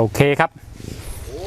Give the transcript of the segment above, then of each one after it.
โอเคครับ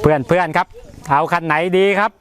เพื่อนเพื่อนครับ เอาคันไหนดีครับ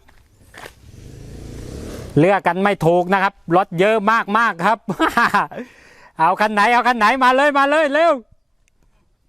เลือกกันไม่ถูกนะครับรถเยอะมากมากครับ เอาคันไหนเอาคันไหนมาเลยมาเลยเร็ว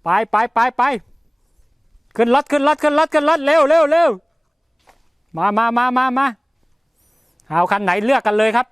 ไปไปไปไปขึ้นรถขึ้นรถขึ้นรถขึ้นรถเร็วเร็วเร็วมามามามามาเอาคันไหนเลือกกันเลยครับ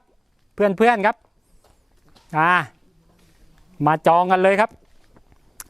เพื่อนเพื่อนครับ อ่า มาจองกันเลยครับ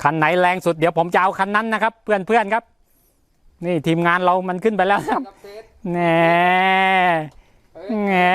คันไหนแรงสุดเดี๋ยวผมจะเอาคันนั้นนะครับ เพื่อนเพื่อนครับ นี่ทีมงานเรามันขึ้นไปแล้วครับแหน่แหน่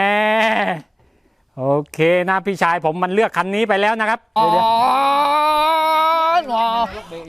โอเคนะพี่ชายผมมันเลือกคันนี้ไปแล้วนะครับอ๋อเดี๋ยว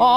อ๋อ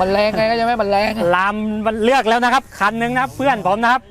มันแรงไงก็จะไม่มันแรงลามมันเลือกแล้วนะครับ คันหนึงนะครับ เพื่อนผมนะครับ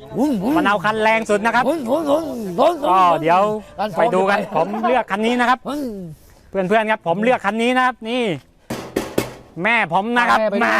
มันเอาคันแรงสุดนะครับก็เดี๋ยวไปดูกันผมเลือกคันนี้นะครับเพื่อนเพื่อนๆครับผมเลือกคันนี้นะครับ นี่ แม่ผมนะครับมา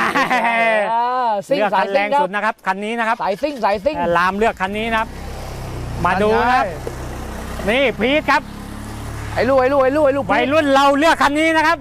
เลือกคันแรงสุดนะครับคันนี้นะครับสายซิ่งสายซิ่งลามเลือกคันนี้นะครับ มาดูนะครับ นี่พีทครับ ไอ้ลูกไอ้ลูกไอ้ลูกไอ้ลูกวัยรุ่นเราเลือกคันนี้นะครับ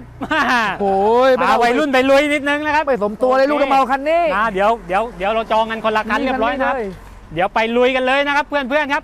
โอ้ยไม่พาต้องวัยรุ่นไปลุยนิดนึงนะครับไม่สมตัวเลยลูกน้ำเมาคันนี้นะเดี๋ยวเดี๋ยวเดี๋ยวเราจองกันคนละคันเรียบร้อยนะครับเลยเดี๋ยวไปลุยกันเลยนะครับ เพื่อนเพื่อนๆครับ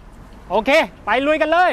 โอเค ไปลุยกันเลย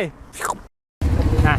อะ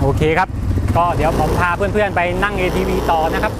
โอเคครับ ก็เดี๋ยวผมพาเพื่อนๆไปนั่ง ATV ต่อนะครับ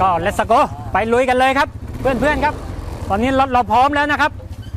ก็ let's go ไปลุยกันเลยครับ เพื่อนๆครับ ตอนนี้รถเราพร้อมแล้วนะครับ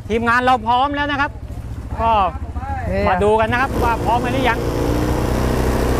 ทีมงานเราพร้อมแล้วนะครับ ก็เนี่ยมาดูกันนะครับว่าพร้อมไหมหรือยัง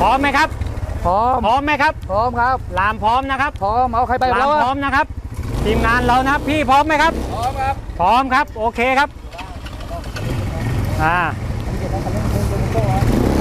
พร้อมไหมครับ พร้อม พร้อมไหมครับ พร้อมครับ ลามพร้อมนะครับ พร้อม เอาใครไปลาแล้มวพร้อมนะครับ ทีมงานเรานะครับ พี่พร้อมไหมครับ พร้อมครับ พร้อมครับ โอเคครับ อ่า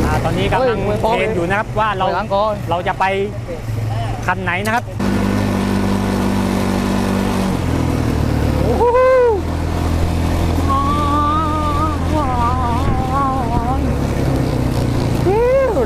อ่าตอนนี้กำลังเทรนอยู่นะครับว่าเราเราหลังก่อนเราจะไปคันไหนนะครับโอ้โห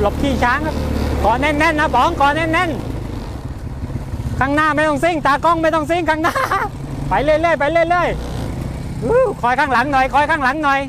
หลบ ขี่ช้างครับก่อแน่นๆนะบองก่อแน่นๆข้างหน้าไม่ต้องซิ่งตากล้องไม่ต้องซิ่งข้างหน้า ไปเรื่อยๆไปเรื่อยๆคอยข้างหลังหน่อยคอยข้างหลังหน่อย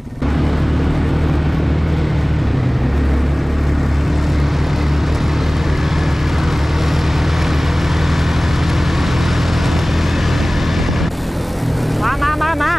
มามามามา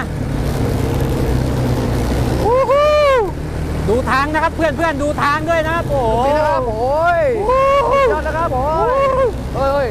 อู้หูดูทาง นะครับเพื่อนเพื่อนๆดูทางด้วยนะครับโอ้โหนี่นะครับโอ้ยยอดนะครับโอ้ยเฮ้ย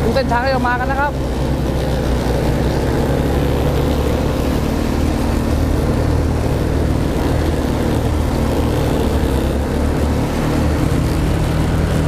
ดูเส้นทางที่เรามากันนะครับ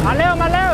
มาเร็วมาเร็ว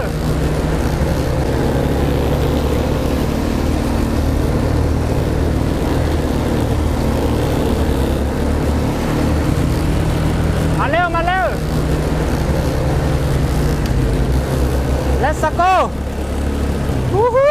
มาเร็วมาเร็ว let's go วู้ฮู้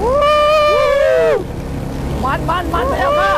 วู้ มันมันมันไปแล้วค่ะ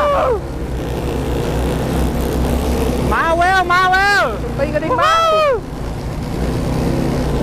มาเวลมาเวล ตีกันอีกบ้าง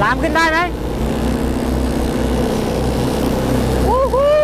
ลามขึ้นได้ไหมวู้ฮู้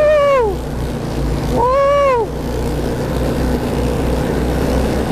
วู้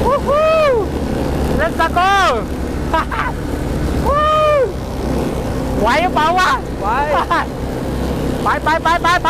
วู้ฮู้ let's go วู้ไหวหรือเปล่าวะ ไว้ ไปไปไปไปไป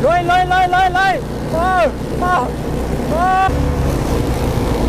เลยเลยเลยเลยเลยเออเออเออ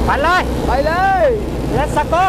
ไปเลย ไปเลย let's go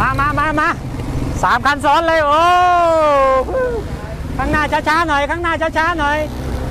มามามามาสามคันซ้อนเลย โอ้ข้างหน้าช้าๆหน่อย ข้างหน้าช้าๆหน่อย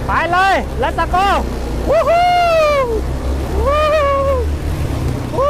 ไปเลย let's go วู้ฮู้วู้ฮู้วู้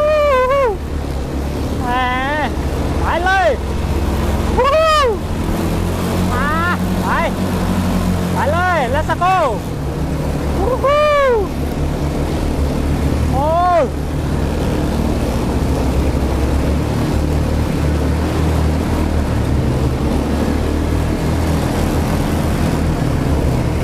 ฮู้ไปเลยวู้ฮู้มาไป ไปเลย let's go วู้ฮู้โอ้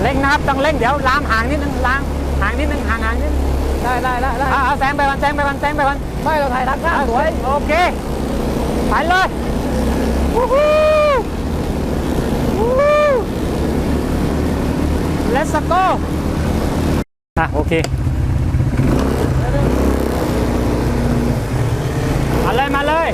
เร่งนะครับต้องเร่งเดี๋ยวลามห่างนิดนึงลามห่างนิดนึงห่างห่างนิดนึงได้ได้ได้ได้เอาเอาแซงไปวันแซงไปวันแซงไปวันไม่เราถ่ายทางข้างสวย โอเค ไปเลยวู้ฮู้วู้ฮู้ let's go อะโอเค มาเลย มาเลย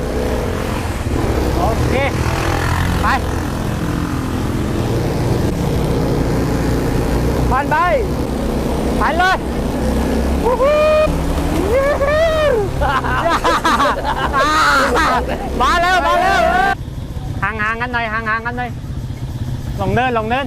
โอเค ไปผ่านไปไปเลยวู้ฮู้มาแล้ว มาแล้วห่างๆกันหน่อยห่างๆกันหน่อยลงเนินลงเนิน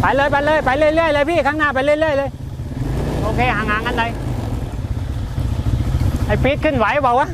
ไปเลยไปเลยไปเรื่อยๆเลยพี่ข้างหน้าไปเรื่อยๆเลยโอเคห่างๆกันหน่อยไอ้ปี๊ดขึ้นไหวเปล่าวะ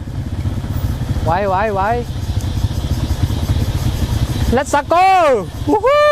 ไว้ไว้ไว้ Let's go วู้ฮู้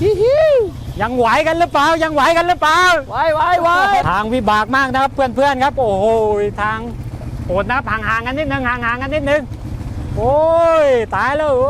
ฮิฮิยังไหวกันหรือเปล่ายังไหวกันหรือเปล่าไว้ไว้ไว้ทางวิบากมากนะครับเพื่อนๆครับ โอ้โหทางโหดนะครับห่างๆกันนิดนึงห่างๆกันนิดนึงโอ้ยตายแล้วโ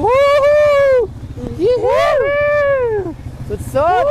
อ้ย วู้ฮู้ฮิฮิสุดสุด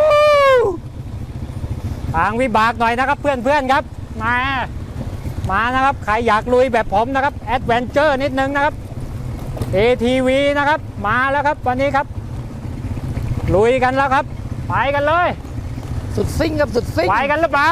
ทางวิบากหน่อยนะครับเพื่อนๆครับ มา มานะครับ ใครอยากลุยแบบผมนะครับแอดเวนเจอร์นิดนึงนะครับ ATV นะครับ มาแล้วครับวันนี้ครับ ลุยกันแล้วครับ ไปกันเลย สุดซิ่งครับสุดซิ่งไปกันหรือเปล่า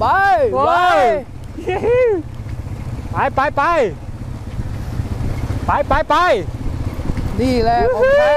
ไปโอ้ไปยไปไปไปไปไปไปนี่แหละของแท้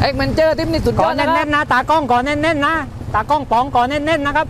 เอ็กเมนเจอร์ทิปนี่สุดยก่ออนดนะครัแน่บนๆนะตากล้องก่อนแน่นๆนะตากล้องป๋องก่อนแน่นๆนะครับ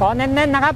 ก่อนแน่นๆนะครับ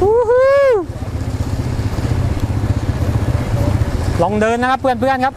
ฮู้ฮู้ลองเดินนะครับเพื่อนๆครับ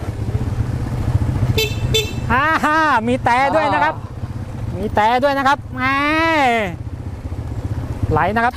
ฮ่าฮ่ามีแต่ด้วยนะครับ มีแต่ด้วยนะครับแหมไหลนะครับ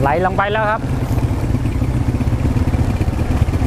ไหลลงไปแล้วครับ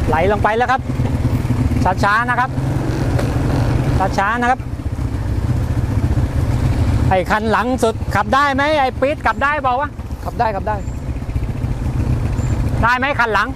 ไหลลงไปแล้วครับช้าๆนะครับช้าๆนะครับ ไอ้คันหลังสุดขับได้ไหมไอ้ปี๊ดขับได้เปล่าวะขับได้ขับได้ ได้ไหมคันหลัง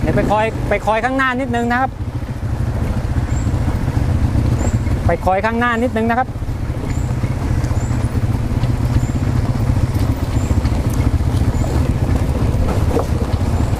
เดี๋ยวไปคอยไปคอยข้างหน้านิดนึงนะครับ ไปคอยข้างหน้านิดนึงนะครับ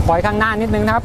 คอยข้างหน้านิดนึงนะครับ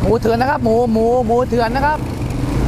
หมูเถื่อนนะครับ หมูหมูหมูเถื่อนนะครับ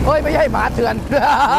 เฮ้ยไม่ใช่หมาเถื่อน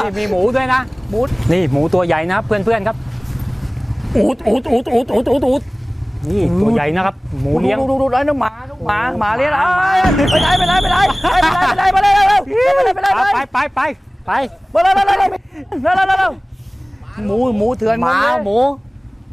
นี่มีหมูด้วยนะหมูนี่หมูตัวใหญ่นะครับเพื่อนๆครับอูดอูดอูดอูดอูดอูดอูดนี่ตัวใหญ่นะครับ หมูเลี้ยงดูดูดูดูไอ้น้องหมาน้องหมาหมาเลี้ยงหมาหมาเอ้ยไปไหนไปไหนไปไหนไปไหนไปไหนไปไหนไปไหนไปไหนไปไหนไปไหนไปไหนไปไหนไปไปไปไปเร็วเร็วเร็วเร็วเร็วเร็วเร็วเร็วหมูหมูเถื่อนหมาหมู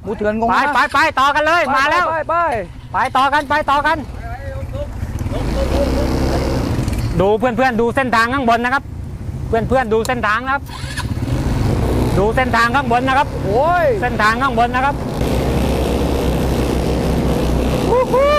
หมูเถื่อนงงไปนะไปไปต่อกันเลยมาแล้วไปไปไป ต่อกันไปต่อกัน ดูเพื่อนๆดูเส้นทางข้างบนนะครับ เพื่อนๆดูเส้นทางนะครับ ดูเส้นทางข้างบนนะครับโอ้ยเส้นทางข้างบนนะครับวู้ฮู้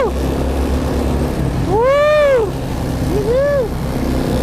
วู้วู้ฮู้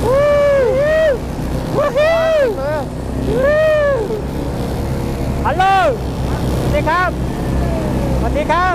วู้วู้ฮู้ฮัลโหลสวัสดีครับสวัสดีครับ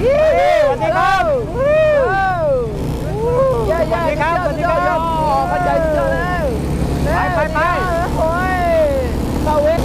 สวัสดีครับเย้เย้สวัสดีครับสวัสดีครับเข้าใจเจอแล้วไปไปไปโอ้ยเข้าเว้ย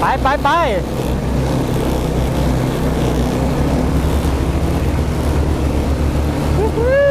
ไปไปไปวู้ฮู้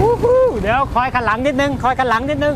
วู้ฮู้เดี๋ยว คอยขันหลังนิดนึง คอยขันหลังนิดนึง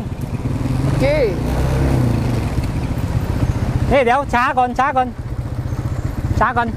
กี้เฮ้ยเดี๋ยวช้าก่อนช้าก่อนช้าก่อน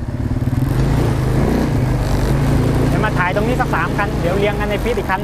เดี๋ยวมาถ่ายตรงนี้สักสามคัน เดี๋ยวเรียงกันในพีทอีกคัน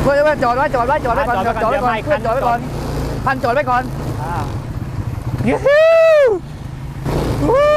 เพื่อนจอดไว้จอดไว้จอดไว้ก่อนจอดไว้จอดไว้ก่อนเดี๋ยวไม่เพื่อนจอดไว้ก่อนพันจอดไว้ก่อนยูฮูวู้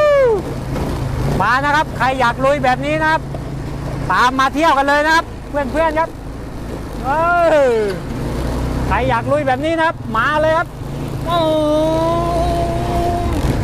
มานะครับ ใครอยากลุยแบบนี้นะครับ ตามมาเที่ยวกันเลยนะครับ เพื่อนๆครับ เออใครอยากลุยแบบนี้นะครับ มาเลยครับโอ้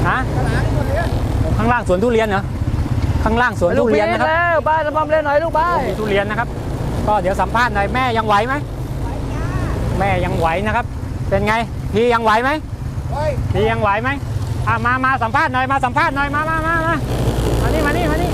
ฮะข้างล่างสวนทุเรียนเหรอข้างล่างสวนลูทุกเรีพี่ยนนะครับแล้วบ้านน้ำมันเล่นหน่อยลูกบ้านมีทุเรียนนะครับ ก็เดี๋ยวสัมภาษณ์หน่อยแม่ยังไหวไหมแม่ยังไหวนะครับ เป็นไงพี่ยังไหวไหมพี่ยังไหวไหมอะมามาสัมภาษณ์หน่อยมาสัมภาษณ์หน่อยมามามามามานี่มานี่มานี่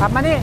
ขับมานี่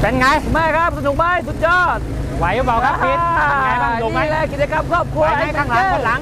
เป็นไงแม่ครับสนุกไหมสุดยอดโไหวหรือเปล่าครับพีทเป็นไงบ้างลงไหมนี่แหละกิจกรรมครอบครัวไหวไหมข้างหลังข้างหลัง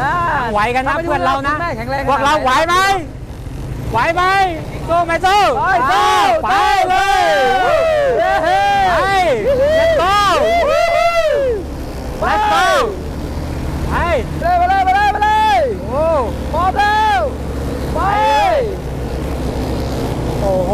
นะไหวกันนะทำให้ดูเพื่อนเรานะคุณแม่แข็งแรงพวกเราไหวไหมไหวไหมสู้ไหมสู้ไปสู้ไปเลยไป let's go let's go ไปไปเลยไปเลยไปเลยไปเลยโอ้พร้อมแล้วไปโอ้โห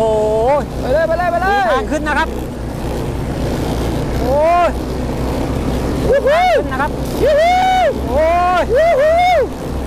ไปเลยไปเลยไปเลมียทางขึ้นนะครับ โอ้ยมีทางขึ้นนะครับโอ้ย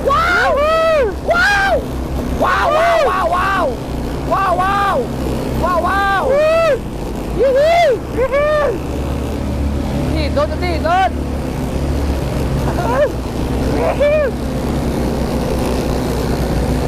ว้าวว้าวว้าวว้าวว้าวว้าวว้าวว้าวว้าวว้าวนี่โดนนี่โดน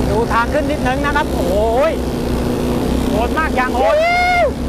ดูทางขึ้นนิดนึงนะครับ โอ้ยโหดมากอย่างโหด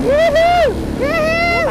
ดูท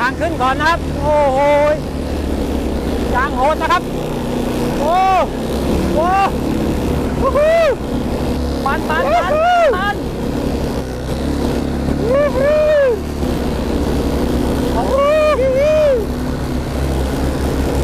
างขึ้นก่อนนะครับ โอ้โหยอย่างโหดนะครับ โอ้โหมันมันมันมัน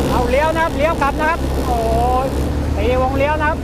เอาเลี้ยวนะครับ เลี้ยวกลับนะครับ โอ้ยตีวงเลี้ยวนะครับ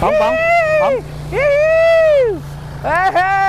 ป๋องป๋องป๋องเฮ้เฮ้เฮ้ย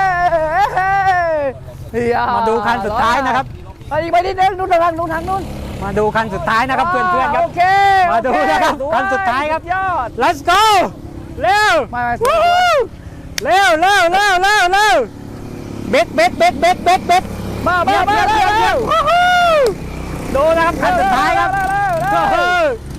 มาดูคันสุดท้ายนะครับไปอีกไปนิดนึงนู่นทางนู่นทางนู่นมาดูคันสุดท้ายนะครับเพื่อนๆครับโอเคมาดูโอเนะครับวยคันสุดท้ายครับยอด let's go เร็วมามาวู้ฮู้เร็วเร็วเร็วเร็วเร็วเบ็ดเบ็ดเบ็ดเบ็ดเบ็ดเบ็ดมามามาเยี่ยมเร็เยี่ยวมเร็เยี่ยววดูนะครับคันสุดท้ายครับเร็วเร็วเร็วโอ้โห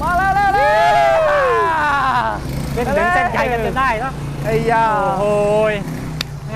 มาแล้วเร็วเร็วเป็นถึงเส้นชัยกันจะได้เนาะไอ้ยาโอ้โหแ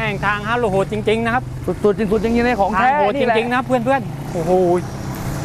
ม่งทางฮาร์โลโหดจริง ๆ นะครับสุดๆจริงสุดจริงๆในของทางแท้โหดจนี่แหละริงๆนะครับเพื่อนๆโอ้โห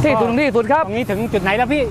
ที่สุดที่สุดครับตรงนี้ถึงจุดไหนแล้วพี่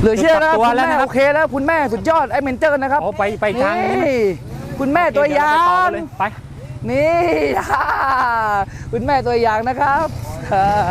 เหลือเชื่อนะจุดกลับตัวคุณแล้วแม่นะครับ โอเคแล้วคุณแม่สุดยอดไอ้เมนเจอร์นะครับโอ้ไปไปทางนี้ไหมนี่คุณแม่ตัวอย่าเดี๋เรไปต่องกันเลยไป นี่คุณแม่ตัวอย่างนะครับเออ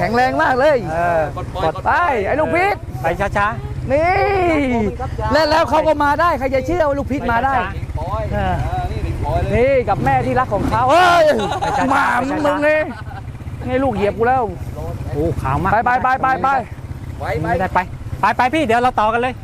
แข็งแรงมากเลยเออกดไปไอ้ลูกพิษไปช้านี่เล่นแล้วเขาก็มาได้ใครจะเชื่อว่าลูกพิษมาได้ไปเออ นี่กับแม่ที่รักของเขาเอ้ยไปช้าๆหมาไปช้าๆมึงนี่นี่ลูกเหยียบกูแล้วๆโอ้ขาวมากไปไปไปไปไปไม่ได้ไปไปไปพี่เดี๋ยวเราต่อกันเลย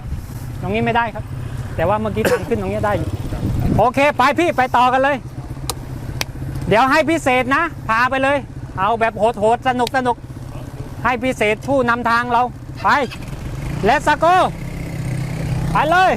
ตรงนี้ไม่ได้ครับ แต่ว่าเมื่อกี้ทางขึ้นตรงนี้ได้อยู่โอเค ไปพี่ไปต่อกันเลย เดี๋ยวให้พิเศษนะ พาไปเลย เอาแบบโหดๆสนุกสนุก ให้พิเศษผู้นำทางเราไปเลสโกไปเลย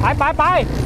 ไปไปไปวู้ฮู้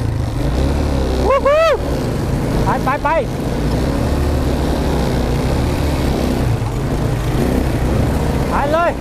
ไปไปไปไปเลย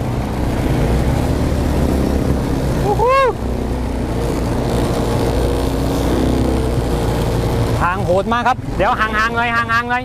ทางโหดมากครับ เดี๋ยวห่างๆเลยห่างๆเลย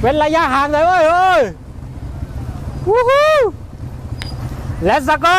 เว้นระยะห่างเลยเว้ยเอ้ยวู้ฮู้ Let's go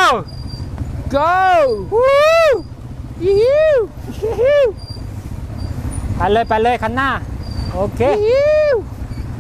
go วู้ยิวยิว ไปเลยไปเลยคันหน้า โอเคยิว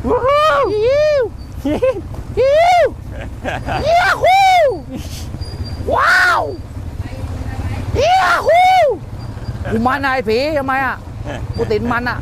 วู้ฮู้ยิวยิวยิวยิวฮู้ว้าวยิวฮู้กูมันนายผีทำไมอะกูติดมันอะ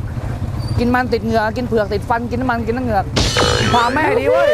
กินมันติดเหงือกกินเผือกติดฟันกินน้ำมันกินน้ำเหงือกพาแม่ดีเว้ย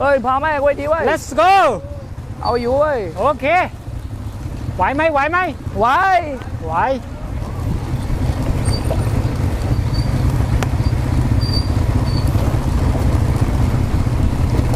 เอ้ยพาแม่ไว้ดีเว้ย Let's go เอาอยู่เว้ยโอเคไหวไหมไหวไหมไว้ไหว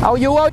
เอาอยู่เอา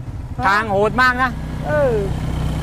ทางโหดมากนะ เออ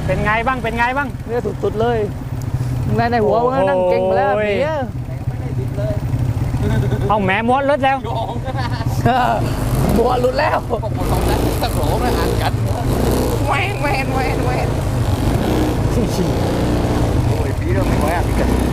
เป็นไงบ้าง เป็นไงบ้าง เนี่ยสุดๆเลยในในหัวมึงนั่งเก่งไปแล้วโอ้ยผีอะเอาแหมม้วนรถแล้วเออบัวหลุดแล้วแหวนแหวนแหวนแหวน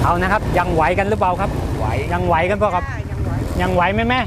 เอานะครับ ยังไหวกันหรือเปล่าครับ ไหว ยังไหวกันเปล่าครับ ยังไหวไหมแม่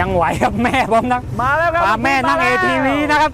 ยังไหวครับแม่ผมนะมาแล้วครับพาแม่นั่งาเอแล้วทีวีนะครับ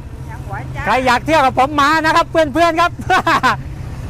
ใครอยากเที่ยวกับผมมานะครับ เพื่อนๆครับ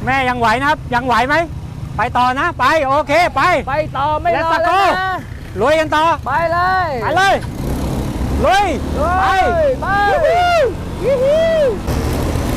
แม่ยังไหวนะครับ ยังไหวไหมไปต่อนะไปโอเคไป ไปต่อไม่รอ Let's แล้ว go นะลุยกันต่อไปเลยไปเลยลุยไปไป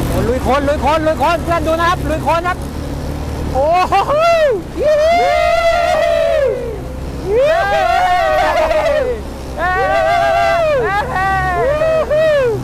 โอ้ลุยโคนลุยโคนลุยโคนเพื่อนดูนะครับลุยโคนครับโอ้โห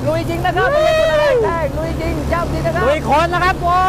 ลุยจริงนะครับไม่ใช่คนอะไลุยจริงเจ้าจริงนะครับลุยคนนะครับโว้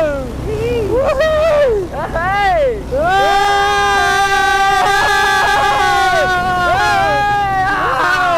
ยเฮ้ยเฮ้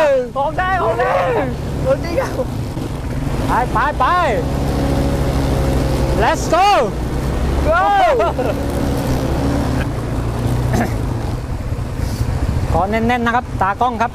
ยของได้ของได้ลุยจริงไปไปไป let's go go ขอแน่นๆนะครับ ตากล้องครับ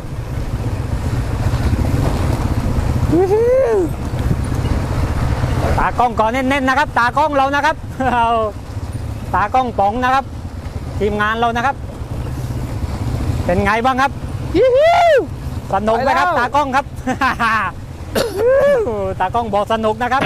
ตากล้องก่อนแน่นๆนะครับ ตากล้องเรานะครับเอาตากล้องป๋องนะครับ ทีมงานเรานะครับ เป็นไงบ้างครับสนุกไหมครับ ตากล้องครับตากล้องบอกสนุกนะครับ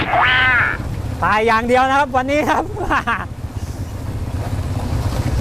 ตายอย่างเดียวนะครับ วันนี้ครับ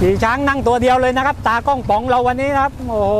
ขี่ช้างนั่งตัวเดียวเลยนะครับ ตากล้องป๋องเราวันนี้นะครับ โอ้โห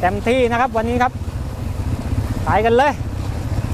เต็มที่นะครับวันนี้ครับไปกันเลย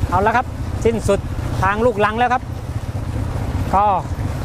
เอาละครับ สิ้นสุดทางลูกลังแล้วครับ ก็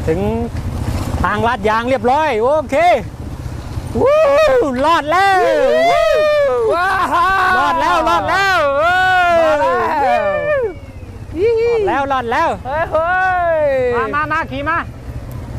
ถึงทางลาดยางเรียบร้อย โอเควู้รอดแล้ววู้ว้ารอดแล้วรอดแล้วเออมาแล้วยี่รอดแล้วรอดแล้วเฮ้ยเฮ้ยมามามาขี่มา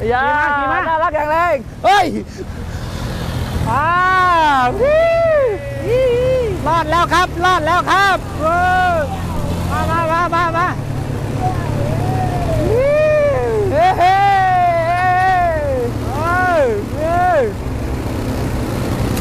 อย่าขี่มาขี่มา น่ารักอย่างแรงเฮ้ยอ้าววู้รอดแล้วครับรอดแล้วครับเออมามามามามาเฮ้ยเฮ้ยเออเออ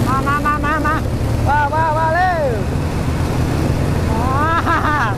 มามามามามามามามาเร็วอ่า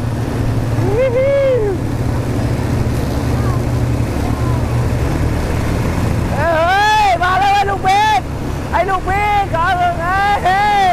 เฮ้ยมาแล้วไอ้ลูกปีก ไอ้ลูกปีกก่อนเลยเฮ้ยเฮ้ย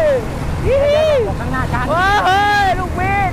ยี่บอกข้างหน้าจานว้าเฮ้ยลูกปีก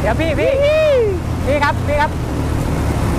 เดี๋ยวพี่พี่พี่ครับพี่ครับ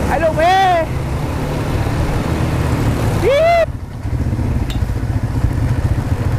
ไอ้ลูกปีกยี่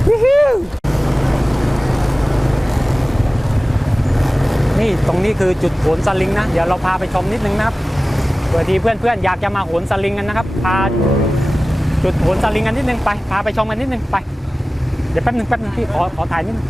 ยี่นี่ตรงนี้คือจุดโหนสลิงนะ เดี๋ยวเราพาไปชมนิดนึงนะครับเผื่อทีเพื่อนๆอยากจะมาโหนสลิงกันนะครับพา จุดโหนสลิงกันนิดนึงไปพาไปชมกันนิดนึงไป เดี๋ยวแป๊บนึงแป๊บนึงพี่ขอขอถ่ายนิดนึง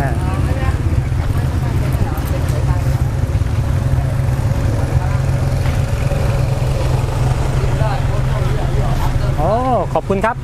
อ่าโอ้ขอบคุณครับ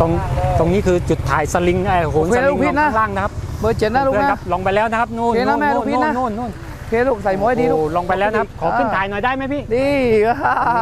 ตรงตรงนี้คือจุดถ่ายสลิงไอ้โหนสลิงลงข้างล่างนะครับ เบอร์เจ็ดนะลูกเพื่อนนะครับลงไปแล้วนะครับนู่นโอเคนะแม่ลูกพี่นะนู่นนู่นโอ เคลูกใส่หมวยดีลูกโอ้ลงไปแล้วนะครับ ขอขึ้นถ่ายหน่อยได้ไหมพี่ดีอะ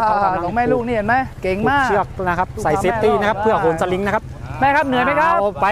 เขากำลังของแม่ลูกนี่เห็นไหมเก่งมากผูเชือกนะครับใส่เซฟตี้นะครับเพื่อโหนสลิงนะครับแม่ครับเหนื่อยไหมครับาไป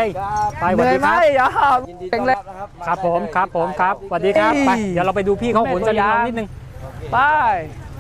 ไปสเหวัสนื่อยดีไหมครับอะเก่งเลยครับผมครับผมครับสวัสดีครับเอ้ยไปเดี๋ยวเราไปดูพี่เขาโหนสลิงแม่ตัวอย่างเรานิดนึงไป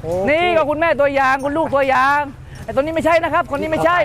โอเคนี่ก็คุณแม่ตัวอย่างคุณลูกตัวอย่างไอ้ตัวนี้ไม่ใช่นะครับ คนนี้ไม่ใช่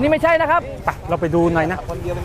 นี่ไม่ใช่นะครับ ไปเราไปดูหน่อยนะ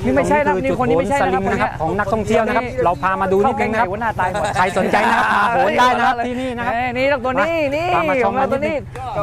นี่ไม่ใช่นะตรงนี่คนนี้ไม่ใช่จุดโหสลิงนะครับของนักท่องเที่ยวนะครับ เราพามาดูนิดนึงนะครับเข้าแกงไหหัวหน้าตายหมดใครสนใจนะครับมาโหนได้นะครับที่นี่นะครับเอ้ยนี่ต้องตัวนี้นี่ตามมาชมของเรามานิตัวดนึนี้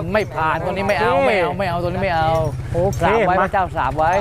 งไม่ผ่านตัวนี้ไม่เอาโอเคไม่เอาไม่เอาตัวนี้ไม่เอาโอเคสามไว้พมาระเจ้าสามไว้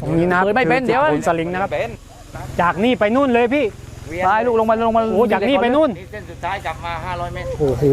ตรงนี้นะครับเปิดไม่เป็นคือเดี๋ยวจุโหนสลิงนะครับจากนี่ไปนู่นเลยพี่ ไปลูกลงมาลงมาโอ้จากนี่ไปนู่นนี่เส้นสุดท้ายจับมา 500 เมตรโอ้โห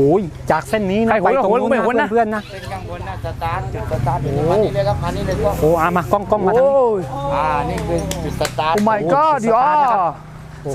จากเส้นนี้ใครนะโหไปนตรงโหนนู้นไม่โหนนะนะเพื่อนๆนะเส้นข้างบนน่ะสตาร์ทจุดสตาร์ทอยู่โอ้ตรงนี้เลยครับอันนี้เลยก็โอ้อามากล้องกล้องมาทางโอ้นี้ยอ่านี่คือจุดสตาร์ทโอ้ my god เดี๋ยวสตาร์ทนะครับ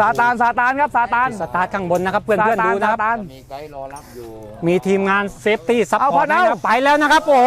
ซาตานซาตานครับซาตานสตาร์ทข้างบนนะครับเพื่อนเพื่อนๆดูนะครับซาตานมีไกด์รอรับอยู่มีทีมงานเซฟตี้ซัพพเอาอพอร์ตเน่านะครับไปแล้วนะครับโอ้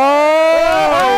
เฮ้ย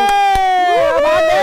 ยมาดิ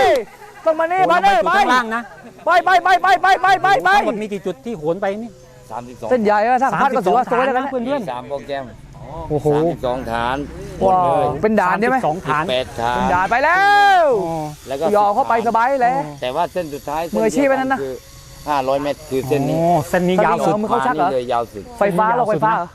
ต้องมานี่โอ้มาเราไปดิจุดไปข้างล่างนะ ไปไปไปไปไปไปไปไปทั้งหมดมีกี่จุดที่โหนไปนี่32เส้นใหญ่อะถ้าพัดก็ถือว่า32สวยแล้วกันฐานนะนะเพื่อนสามโปรแกรมๆโอ้โห32ฐานหมดว้าเลวยเป็นด่านใช่ไหมสองฐาน8ฐานด่านไปแล้วโอ้แล้วก็ยอเข้าไปสบายเลยแต่ว่าเส้นสุดท้ายมืออาชีพไว้นั่นนะคือ500เมตรคือเส้นนี้โอ้เส้นนี้ยาวสุดมือเขาชักเหรอนี่เลยยาวสุดไฟฟ้าเราไฟฟ้าเหรอ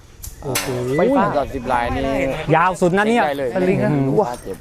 โอ้โหไฟฟ้าแล้วก็สิบลายนี่ยาวสุดนะเนี่ยได้เลยสลิงนะอืมว้าเจ็บ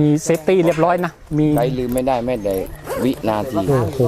มีเซฟตี้เรียบร้อยนะ มีไกด์ลืมไม่ได้แม้แต่วินาที โอ้โห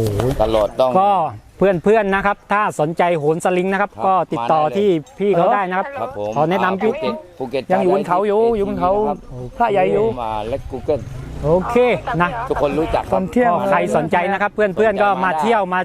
ตลอดต้อง ก็เพื่อนๆนะครับ ถ้าสนใจโหนสลิงนะครับ ครับก็ติดต่อมาได้เลย ที่พี่เขาได้นะครับ ครับผมขอแนะนำพี่ ภูเก็ตภูเก็ตยังอยู่บนเขาอยู่อยู่บนเขาพระใหญ่อยู่ มาและ Google โอเคนะ ทุกคนรู้จักคตรัอบ นเที่ยง ก็ใครสนใจนะครับ เพื่อนๆก็มาเที่ยวมา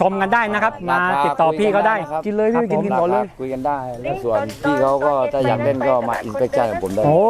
ชมกันได้นะครับ มาติดต่อพี่เขาได้ กินเลยพี่กินกินราก่อนเลคายคุยกันได้ แล้วส่วนพี่เขาก็ถ้าอยากเล่นก็มาอินเฟคชั่นกับผมได้โอ้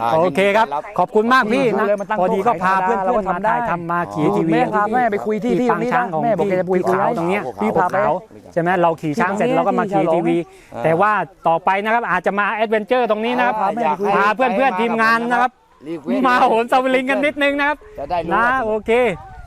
อ่าโอเคครับยินดีต้อนรับ ขอบคุณมากพี่นะเลยมาตั้งพอดีก็พาเพื่อนโต๊ะเพื่อนขายมาธรรมดาถ่ายทำมาขี่ทีวีแม่พาแม่ไปคุยที่ที่ปางตรงนี้ช้างนะของแม่บอกแกจะคุยพี่ขาวคุยตรงเนี้ยพี่พี่พาภูไปเขาใช่ไหมเราขี่ช้างเสร็จเราก็มาขี่ทีวี แต่ว่าต่อไปนะครับอาจจะมาแอดเวนเจอร์ตรงนี้นะครับอ่าอยากให้พาเพื่อนเพื่อนๆทีมงานนะครับรีเควสมาโหนสวิลิงกันนิดนึงนะครับจะได้รู้นะว่าโอเค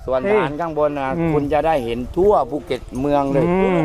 ส่วนเฮ้ยฐานข้างบนนะอืม คุณจะได้เห็นทั่วภูเก็ตเมืองเลย อืม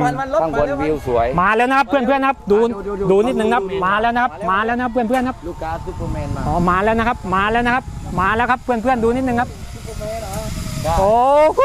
ข้างบนวิวสวย มาแล้วนะครับเพื่อนเพื่อนๆนะครับดู ดูนิดนึงนะครับมาแล้วนะครับมาแล้วนะครับเพื่อนเพื่อนๆครับลูกค้าซูเปอร์แมนมาอ๋อมาแล้วนะครับ มาแล้วนะครับ มาแล้วครับเพื่อนเพื่อนๆดูนิดนึงครับ ได้โอ้โห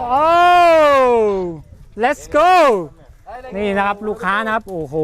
โอ้ let's go นี่นะครับลูกค้านะครับโอ้โห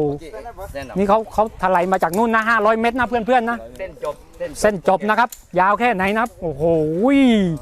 เส้นนี่เขาเขาถลายมาจากนู่นนะ500 เมตรนะเพื่อนๆนะเส้นจบเส้นเส้นจบนะครับ ยาวแค่ไหนนะครับโอ้โห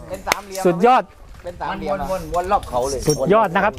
เป็นสามเหลี่ยมสุดยอดเป็นสามเหลี่ยมวนวนวนรอบเขาเลยสุดยอดนะครับ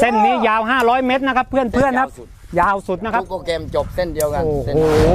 เส้นนี้ยาว 500 เมตรนะครับ เพื่อนๆนะครับ ยาวสุดนะครับ ทุกโปรแกรมจบเส้นเดียวกันโอ้เส้นโห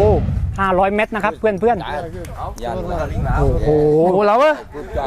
500 เมตรนะครับ เพื่อนยันๆโอ้โหโอ้โหเราเว้ยพูดใจ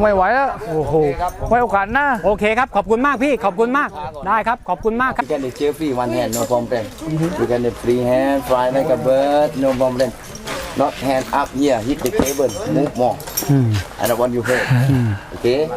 ไม่ไหวแล้วโอ้โหครับไว้โอกาสหน้า โอเคครับ ขอบคุณมากพี่ ขอบคุณมาก ได้ครับ ขอบคุณมากครับ You can the cheer free one hand, no problem. You can the free hand, fly like a bird, no problem. Not hand up here, hit the cable, move more. I don't want you hurt. Okay?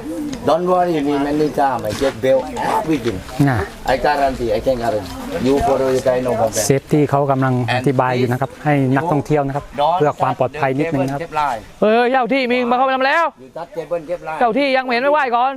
Don't worry me many time. I get bail everything. นะ I guarantee, I can guarantee. You follow your guy, no problem. เซฟที่เขากำลังอธิบายอยู่นะครับ ให้นักท่องเที่ยวนะครับ Don't เพื่อความปลอดภัย touch นิด the นึง cable, นะครับ keep line. เออเจ้าที่มีมาเข้าไปทำแล้ว You touch cable, keep line. เจ้าที่ยังไม่เห็นไม่ไหวก่อน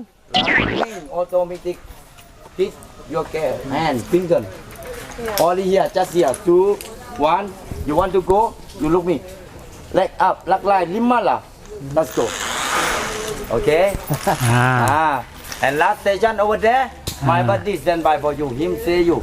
Line, Automatic. Hit your care, hand, finger. Only here, just here. Two, one. You want to go? You look me. Leg up, leg line, lima lah. Let's go. Okay? อ่า ah. And last station over there, my buddy stand by for you. Him say you.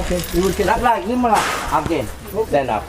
Okay. You will leg line, lima lah. Again. Stand up.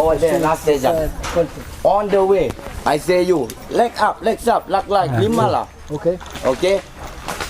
Over there, last station. On the way, I say you. Leg up, legs up, leg line, lima lah. Okay. Okay?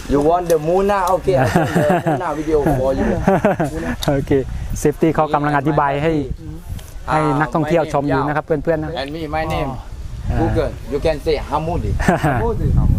You want the Muna? Okay, I send the Muna video for you. โอเคเซฟตี้เขากำลังอธิบายให้ให้นักท่องเที่ยวชมอยู่นะครับเพื่อนๆนะ And me, my name, Google. You can say Hamudi.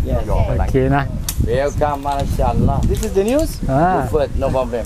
Yeah, โอเคนะ Welcome, mashallah. This is the news? อ่า You first, no problem.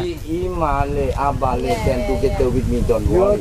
He, Imale, Abale can together with me, don't worry.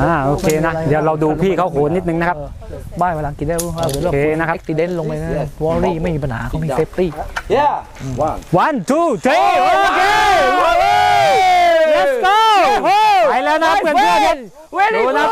อ่าโอเคนะ เดี๋ยวเราดูพี่เขาโหนนิดนึงนะครับ บ้านเวลากินได้รู้ว่าโอเคนะครับอุบิเหตุลงไปนะวอรี่ไม่มีปัญหาเขามีเซฟตี้ Yeah. One. one two three โอเค let's go ไปแล้วนะเพื่อนๆดูนะ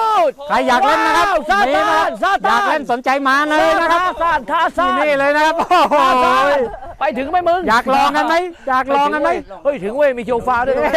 ใครอยากเล่นนะครับซามีตานะนซาอยาตากนเล่นสนใจมาเลยนะครับท่าซานท่าซาที่นนี่เลยนะครับโอ้โหท่าซานไปถึงไหมมึง อยากลองกันไหมอยากลองกันไหมเฮ้ยถึงเว้ยมีโชฟาด้วยเฮ้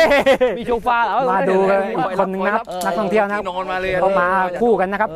มีโชฟาเหรอมาดูกันอีกคนหนึงนะครับนักท่องเที่ยวนะครับนอนมาเลยเขามาคู่กันนะครับ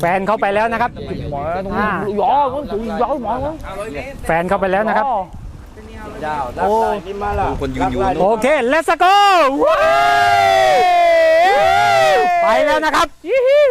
แฟนเขาไปแล้วนะครับหมอตรงอ่านี้ย้อมึงถึงย้อหมอมึงแฟนเขาไปแล้วนะครับ Down. Left line, Himala. Left line, โอเค let's go ไปแล้วนะครับ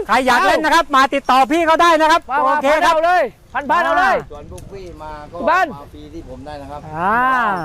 ใครอยากเล่นนะครับ มาติดต่อพี่เขาได้นะครับ มาโอมาเคพันครับเอาเลย พันพันเอาเลย ส่วนบุฟฟี่มาก็บ้านมาฟรีที่ผมได้นะครับอ่า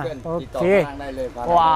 Google โอติดต่อเค ทางได้เลยครับ ว้า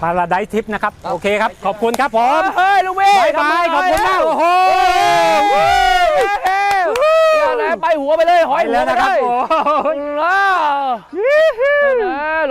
พาราไดทิปนะครับ โอเคครับ ขอบคุณครับผม เฮ้ยลูกเว้บายบายขอบคุณมากโอ้โหอย่าไหนไปหัวไปเลยหไปอยหัแล้ววไปนะครับเลยโอ้ยล่า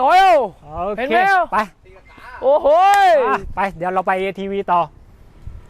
ร้อยโอเห็นเคแล้วไปโอ้โหอะไป เดี๋ยวเราไปทีวีต่อ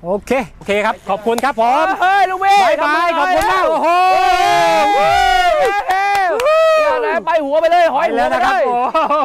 โอเค โอเคครับ ขอบคุณครับผม เฮ้ยลูกเว้บายบายขอบคุณมากโอ้โห อย่าไหนไปหัวไปเลยหไปอยหัวแล้วไปนะคเลรับยโ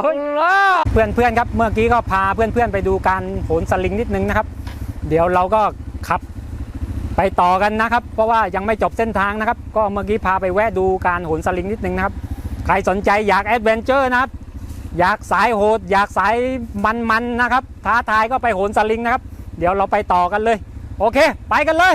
อ้ยล่าเพื่อนเพื่อนๆครับเมื่อกี้ก็พาเพื่อนเพื่อนๆไปดูการโหนสลิงนิดนึงนะครับ เดี๋ยวเราก็ขับไปต่อกันนะครับ เพราะว่ายังไม่จบเส้นทางนะครับ ก็เมื่อกี้พาไปแวะดูการโหนสลิงนิดนึงนะครับ ใครสนใจอยากแอดเวนเจอร์นะครับ อยากสายโหด อยากสายมันๆนะครับ ท้าทายก็ไปโหนสลิงนะครับ เดี๋ยวเราไปต่อกันเลย โอเค ไปกันเลย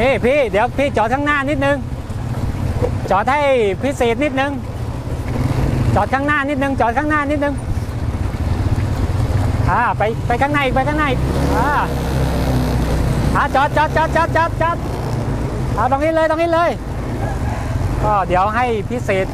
นี่พี่เดี๋ยวพี่จอดข้างหน้านิดนึง จอดให้พิเศษนิดนึง จอดข้างหน้านิดนึง จอดข้างหน้านิดนึงอ่าไปไปข้างในไปข้างในอ่าอ่าจอดจอดจอดจอดจอดจอดเอาตรงนี้เลยตรงนี้เลย ก็เดี๋ยวให้พิเศษ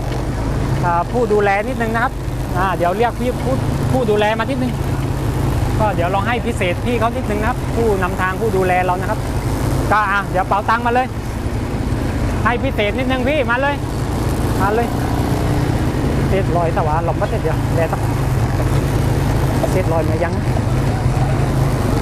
อ่าผู้ดูแลนิดนึงนะครับอ่าเดี๋ยวเรียกพี่ผู้ผู้ดูแลมานิดนึง ก็เดี๋ยวลองให้พิเศษพี่เขานิดนึงนะครับ ผู้นำทางผู้ดูแลเรานะครับ ก็อะเดี๋ยวเป๋าตังค์มาเลย ให้พิเศษนิดนึงพี่มาเลยมาเลยเศษลอยแต่ว่าหลบก็เสร็จเดียวแดดตักเศษลอยมายัง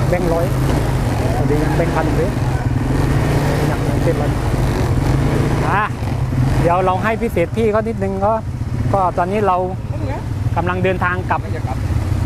แบ่งร้อยเดี๋ยวยังแบ่งพันเลยยังเศษลอยอะเดี๋ยวเราให้พิเศษพี่เขานิดนึงก็ก็ตอนนี้เรากำลังเดินทางกลับ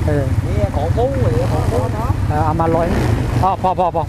เออนี่ของปูหรือของปูเนาะเออเอามาร้อยพอพอพอพอ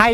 ให้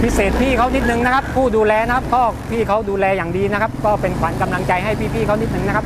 พิเศษพี่เขานิดนึงนะครับ ผู้ดูแลนะครับก็พี่เขาดูแลอย่างดีนะครับ ก็เป็นขวัญกำลังใจให้พี่ๆเขานิดนึงนะครับ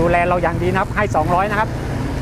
ดูแลเราอย่างดีนะครับให้ 200 นะครับ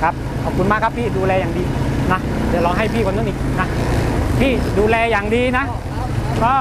ครับขอบคุณมากครับพี่ดูแลอย่างดีนะเดี๋ยวเราให้พี่คนนู้นอีกนะพี่ดูแลอย่างดีนะก็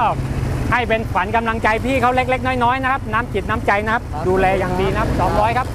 ให้เป็นขวัญกำลังใจพี่เขาเล็ก ๆ น้อยๆนะครับ น้ำจิตน้ำใจนะครับ ดูแลอย่างดีนะครับ 200 ครับ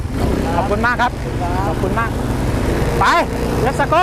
ขอบคุณมากครับขอบคุณมาก ไปเลสโก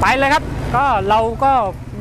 ไปเลยครับ ก็เราก็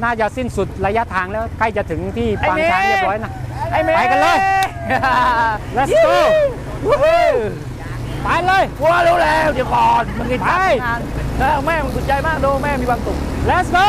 น่าจะสิ้นสุดระยะทางแล้วใกล้จะถึงที่ปางช้างเรียบร้อยนะไอ้เมย์ไปกันเลย Let's go ไปเลยกลัวรู้แล้วเดี๋ยวก่อนมึงกินไปงานเออแม่มึงสนใจมากดูแม่มีความสุข Let's go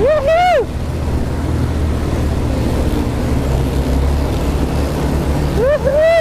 วู้ฮู้วู้ฮู้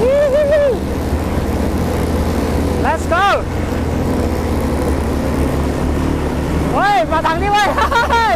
วู้ฮู้ Let's go เฮ้ย มาทางนี้เว้ยเฮ้ย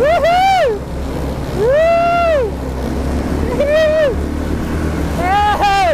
วู้ฮู้วู้ฮู้เฮ้ย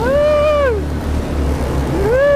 วู้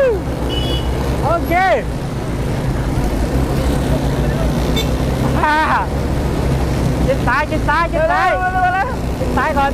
โอเคอ่า กินซ้ายกินซ้ายกินซ้ายกินซ้ายก่อน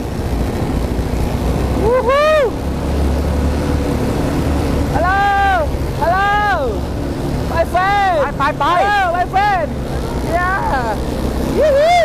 วู้ฮู้ฮัลโหลฮัลโหลไปเฟนไปไปไปเออไปเฟนย่าวู้ฮู้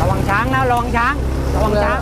ระวังช้างนะระวังช้างระวังช้าง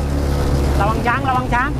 ระวังช้างระวังช้าง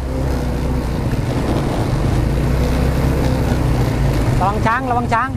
ระวังช้างระวังช้าง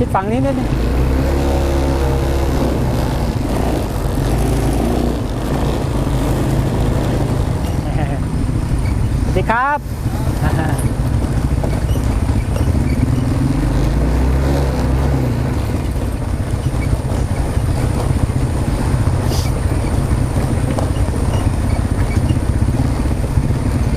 ชิดฝั่งนี้นิดนึงสวัสดีครับ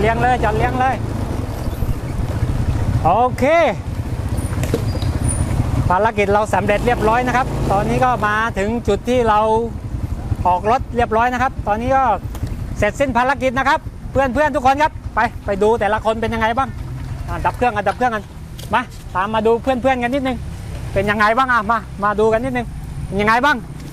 เลี้ยงเลยจอดเลี้ยงเลย โอเค ภารกิจเราสำเร็จเรียบร้อยนะครับ ตอนนี้ก็มาถึงจุดที่เราออกรถเรียบร้อยนะครับ ตอนนี้ก็เสร็จสิ้นภารกิจนะครับ เพื่อนเพื่อนๆทุกคนครับ ไปไปดูแต่ละคนเป็นยังไงบ้างอะดับเครื่องกันดับเครื่องกันมาตามมาดูเพื่อนเพื่อนๆกันนิดนึง เป็นยังไงบ้างอะมามาดูกันนิดนึงเป็นยังไงบ้าง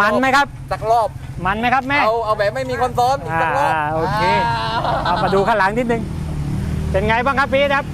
มันไหมครับตักรอบ มันไหมครับแม่ เอาเอาแบบไม่มีคนซ้อนอ่าตักรอบโอเค เอามาดูข้างหลังนิดนึง เป็นไงบ้างครับพีทครับ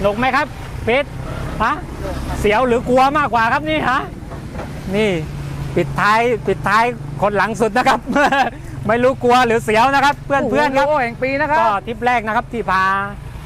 หนุกไหมครับพีทฮะเสียวหรือกลัวมากกว่าครับนี่ฮะ นี่ปิดท้ายปิดท้ายคนหลังสุดนะครับ ไม่รู้กลัวหรือเสียวนะครับ เพื่อนเพื่อนๆครับ โโหแห่งปีนะครับ ก็ทริปแรกนะครับที่พา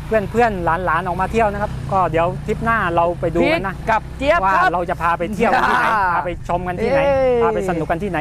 เพื่อนเพื่อนๆหลานๆออกมาเที่ยวนะครับ ก็เดี๋ยวทริปหน้าเราไปดูกันนะพีทกับเจี๊ยบว่าครับ เราจะพาไปเที่ยวกันที่ไหนอ่าพาไปชมกันที่ไหนเอ้ยพาไปสนุกกันที่ไหน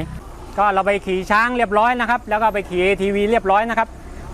ก็เราไปขี่ช้างเรียบร้อยนะครับ แล้วก็ไปขี่ ATV เรียบร้อยนะครับ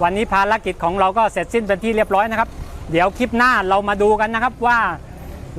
วันนี้ภารกิจของเราก็เสร็จสิ้นเป็นที่เรียบร้อยนะครับ เดี๋ยวคลิปหน้าเรามาดูกันนะครับว่า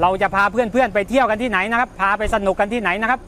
เราจะพาเพื่อนๆไปเที่ยวกันที่ไหนนะครับ พาไปสนุกกันที่ไหนนะครับ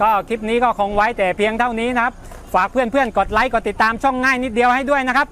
ก็คลิปนี้ก็คงไว้แต่เพียงเท่านี้นะครับ ฝากเพื่อนๆกดไลค์กดติดตามช่องง่ายนิดเดียวให้ด้วยนะครับ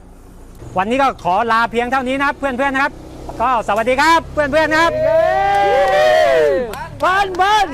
วันนี้ก็ขอลาเพียงเท่านี้นะครับเพื่อนๆนะครับ ก็สวัสดีครับเพื่อนๆครับบ้านบ้าน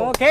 โอเค